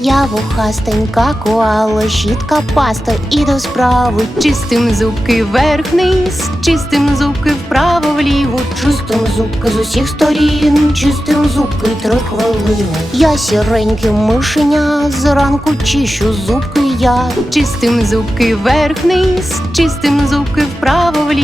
Я вухастенька коала, щітка паста і до справи. Чистим зубки вверх-вниз, чистим зубки вправо-вліво. Чистим зубки з усіх сторін, чистим зубки три хвилини. Я сіреньке мишеня, зранку чищу зубки я. Чистим зубки вверх-вниз, чистим зубки вправо-вліво. Чистим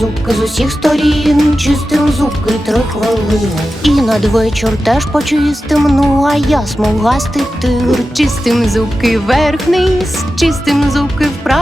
зубки з усіх сторін, чистим зубки три хвилини. І надвечір теж почистим, ну а я смугастий тир. Чистим зубки вверх-вниз, чистим зубки вправо-вліво.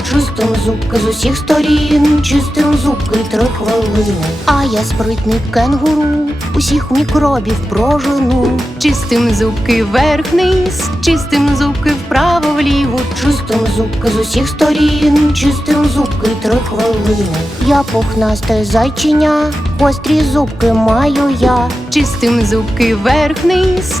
Зубки з усіх сторін, чистим зубки три хвилини. А я спритний кенгуру, усіх мікробів прожену. Чистим зубки вверх-вниз, чистим зубки вправо-вліво. Чистим зубки з усіх сторін, чистим зубки три хвилини. Я пухнасте зайчиня, гострі зубки маю я. Чистим зубки вверх низ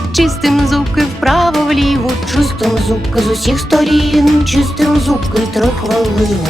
чистим зубки вправо-вліво. Чистим зубки з усіх сторін, чистим зубки три хвилини.